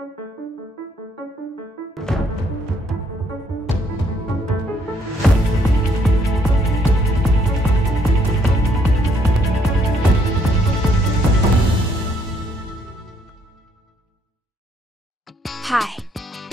Hi!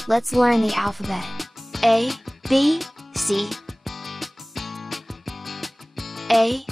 Let's learn the alphabet. A, B, C, A,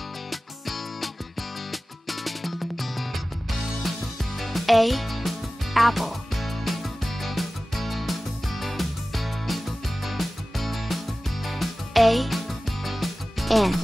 A, apple. A, ant.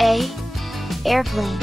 A, airplane.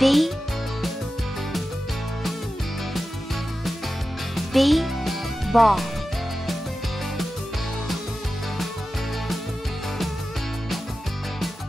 B B ball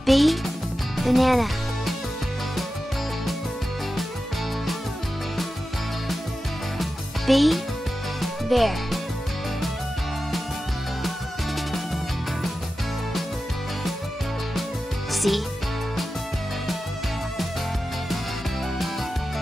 B banana B bear C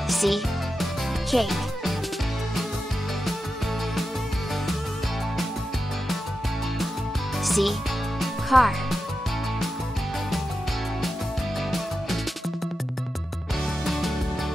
C cake. C car.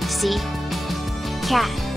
C cat